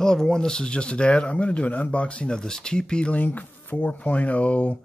Hello everyone, this is Just a Dad. I'm going to do an unboxing of this TP-Link 4.0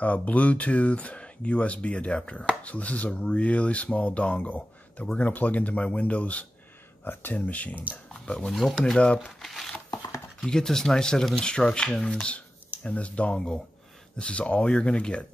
uh, Bluetooth USB adapter. So this is a really small dongle that we're going to plug into my Windows uh, 10 machine. But when you open it up, you get this nice set of instructions and this dongle. This is all you're going to get.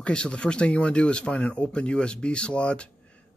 Okay, so the first thing you want to do is find an open USB slot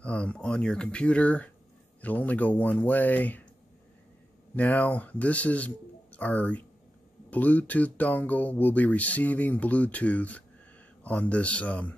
um, on your computer. It'll only go one way. Now, this is our Bluetooth dongle. We'll be receiving Bluetooth on this um,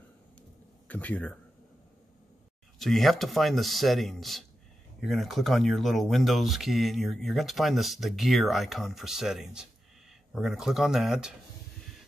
computer. So you have to find the settings. You're going to click on your little Windows key and you're, you're going to find this the gear icon for settings. We're going to click on that.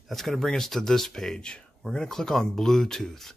That's going to bring us to this page. We're going to click on Bluetooth.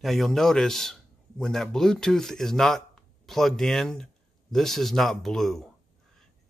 Now you'll notice when that Bluetooth is not plugged in, this is not blue.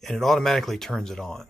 And it automatically turns it on.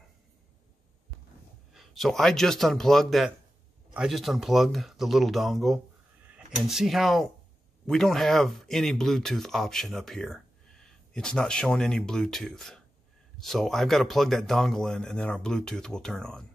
So I just unplugged that. I just unplugged the little dongle. And see how we don't have any Bluetooth option up here. It's not showing any Bluetooth. So I've got to plug that dongle in and then our Bluetooth will turn on.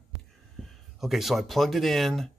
Okay, so I plugged it in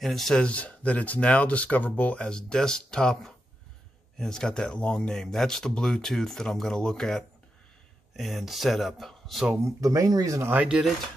and it says that it's now discoverable as desktop and it's got that long name. That's the Bluetooth that I'm going to look at and set up. So the main reason I did it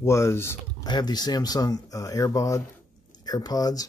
was I have these Samsung uh, AirPod, AirPods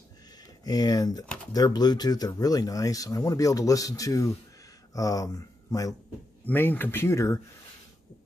and they're Bluetooth. They're really nice. And I want to be able to listen to um, my main computer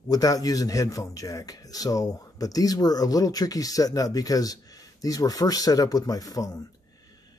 without using headphone jack. So, but these were a little tricky setting up because these were first set up with my phone.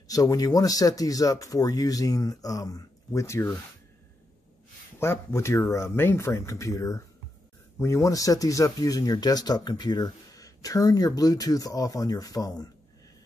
So when you want to set these up for using um, with your lap with your uh, mainframe computer, when you want to set these up using your desktop computer, turn your Bluetooth off on your phone.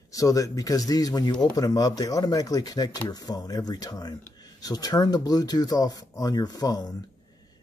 So that because these, when you open them up, they automatically connect to your phone every time. So turn the Bluetooth off on your phone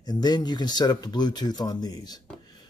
and then you can set up the Bluetooth on these.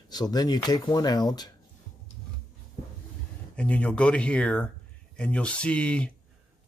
So then you take one out and then you'll go to here and you'll see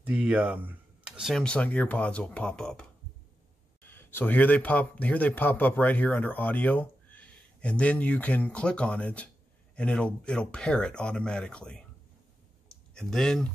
the um, Samsung earpods will pop up. So here they pop here they pop up right here under audio and then you can click on it and it'll it'll pair it automatically. And then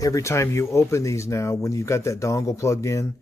every time you open these now when you've got that dongle plugged in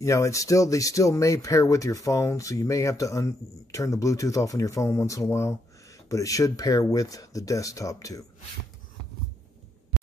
you know, it's still they still may pair with your phone, so you may have to un, turn the Bluetooth off on your phone once in a while, but it should pair with the desktop too.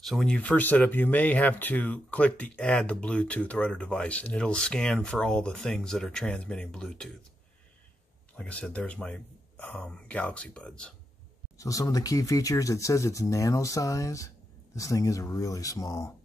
So when you first set up, you may have to click the add the Bluetooth or other device, and it'll scan for all the things that are transmitting Bluetooth. Like I said, there's my um, Galaxy Buds. So some of the key features, it says it's nano size. This thing is really small.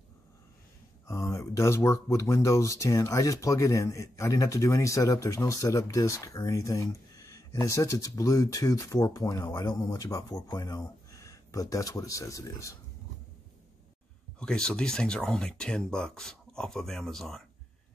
Um, it does work with Windows 10. I just plug it in. It, I didn't have to do any setup. There's no setup disk or anything. And it says it's Bluetooth 4.0. I don't know much about 4.0, but that's what it says it is. Okay, so these things are only 10 bucks off of Amazon.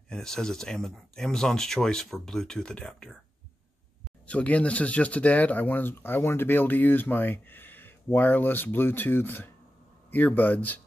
And it says it's Amazon's choice for Bluetooth adapter. So again, this is just a dad. I wanted, I wanted to be able to use my wireless Bluetooth earbuds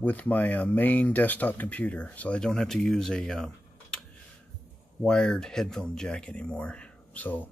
with my uh, main desktop computer so I don't have to use a uh, wired headphone jack anymore. So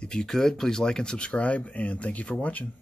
if you could, please like and subscribe and thank you for watching.